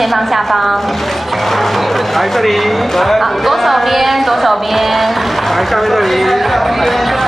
前方下方。来这里。好，左手边，左手边。来下面这里。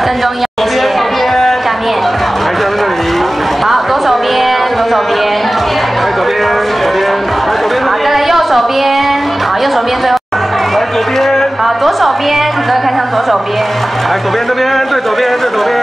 正中央。谢谢。下面。来下面这里。好，左手边，左手边。来左边，左边。来左边。好，再来右手边。好，右手边最后。来左边。好，左手边，你再看向左手边。来左边这边，最左边，最左边。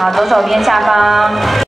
好，左手边下方。